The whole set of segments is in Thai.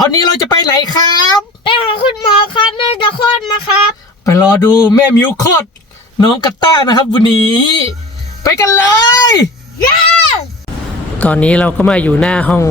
ตอนนี้เราจะไปไหนครับไปหาคุณหมอครับแม่จะคลอดนะครับ ไปรอดูแม่มิวคลอดน้องกัตต้านะครับวันนี้ ไปกันเลยเย้ตอนนี้เราก็มาอยู่หน้าห้อง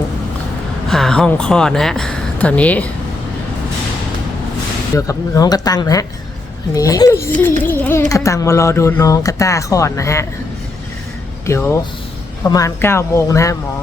หาห้องคลอดนะฮะตอนนี้อยู่กับน้องกระตังนะฮะอันนี้กระตังมารอดูน้องกระต้าคลอดนะฮะเดี๋ยวประมาณ9ก้าโมงนะฮะหมอ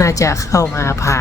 น่าจะเข้ามาผ่า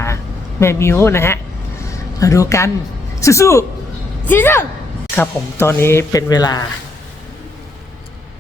แม่มิวนะฮะ มาดูกันสู้ซีซั่นๆครับผมตอนนี้เป็นเวลา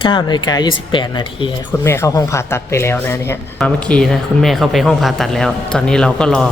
9นาฬิกา28 นาทีคุณแม่เข้าห้องผ่าตัดไปแล้วนะเนี่ยมาเมื่อกี้นะคุณแม่เข้าไปห้องผ่าตัดแล้ว ตอนนี้เราก็รอ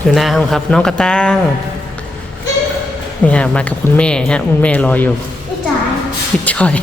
อยู่หน้าห้องครับ น้องกระตังนี่ฮะมากับคุณแม่ฮะคุณแม่รออยู่พี่จ๋าพี่จอย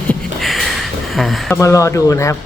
อ่าก็มารอดูนะครับ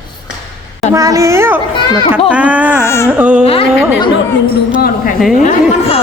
มาแล้วน้องกระตาโอ้ดูดูดูพ่อดูใครเฮ้ย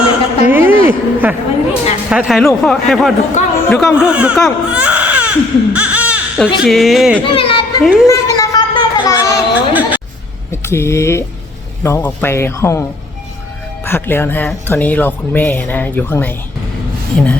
มันเขาเลยกันเฮ้ยอะถ่ายถ่ายรูปพ่อให้พ่อดูดูกล้องดูดูกล้อง โอเค ไม่เป็นไรไม่เป็นไรครับไม่เป็นไรเมื่อกี้น้องออกไปห้องพักแล้วนะฮะ ตอนนี้รอคุณแม่นะ อยู่ข้างใน นี่นะ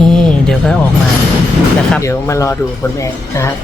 นี่เดี๋ยวก็ออกมานะครับ เดี๋ยวมารอดูคุณแม่นะครับ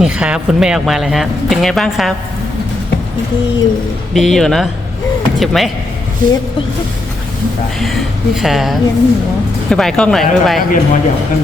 นี่ครับคุณแม่ออกมาเลยฮะ เป็นไงบ้างครับ ดีอยู่ ดีอยู่เนอะเจ็บไหมเจ็บนี่ครับเวียนหัวบ๊ายบายกล้องหน่อยบ๊ายบายเวียนหัวเดียวกัน